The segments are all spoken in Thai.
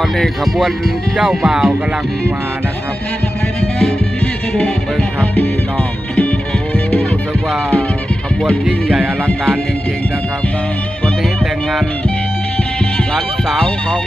ตอนนี้ขบวนเจ้าบ่าวกำลังมานะครับเบิ้งครับพี่น้องโอ้รู้สึกว่าขบวนยิ่งใหญ่อลังการจริงๆนะครับวันนี้แต่งงานหลานสาวของ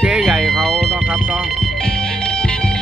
เจ๊ใหญ่เขานะครับเนาะ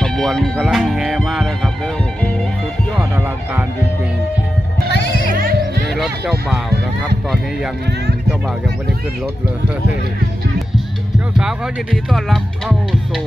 ขบวนกำลังแห่มาเลยครับเด้อโอ้โหสุดยอดอลังการจริงๆในรถเจ้าบ่าวนะครับ ตอนนี้ยังเจ้าบ่าวยังไม่ได้ขึ้นรถเลย เจ้าสาวเขายินดีต้อนรับเข้าสู่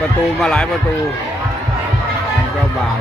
ประตูมาหลายประตูเจ้าบ่าว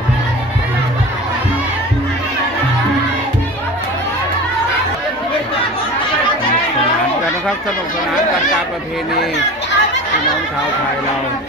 สนานกันนะครับสนุกสนานกันตามประเพณีพี่น้องชาวไทยเราเนี่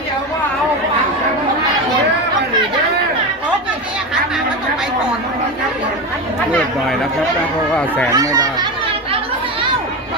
ยค่ะมาก็ต้องไปก่อนเลือกหน่อยนะครับเพราะว่าแสงไม่ได้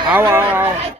เอาเอาเอา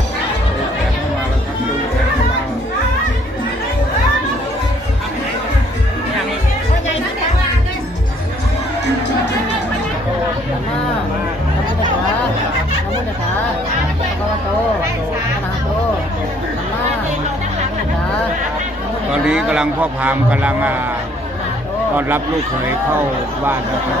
ลูกเขยเข้าบ้านนะครับ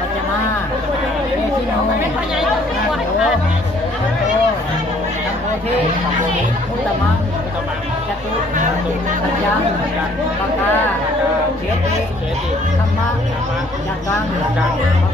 ปัจจมาเอชิโนนาโตนัมโพธิมุตตมังจตุปัญญังปากาเฉติธรรมะยักกังป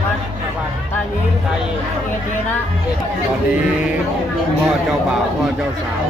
วัตตายิเอเทนะตอนนี้พ่อเจ้าบ่าวพ่อเจ้าสาว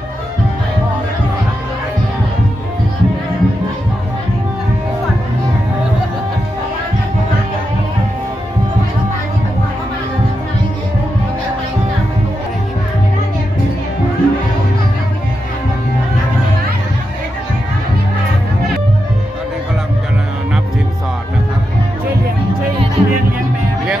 เลี้ยง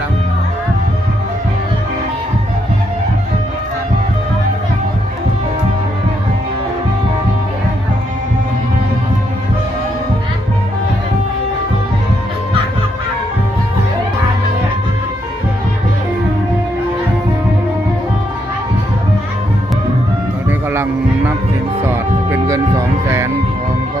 ำลังนับสินสอดเป็นเงินสองแสนทองก็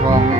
ทองอ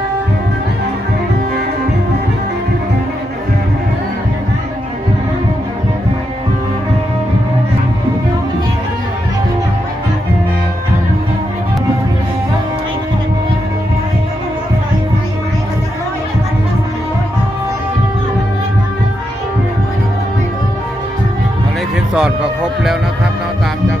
อดก็ครบแล้วนะครับเราตามจับ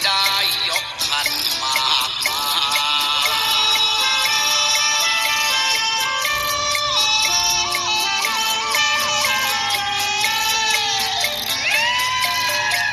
da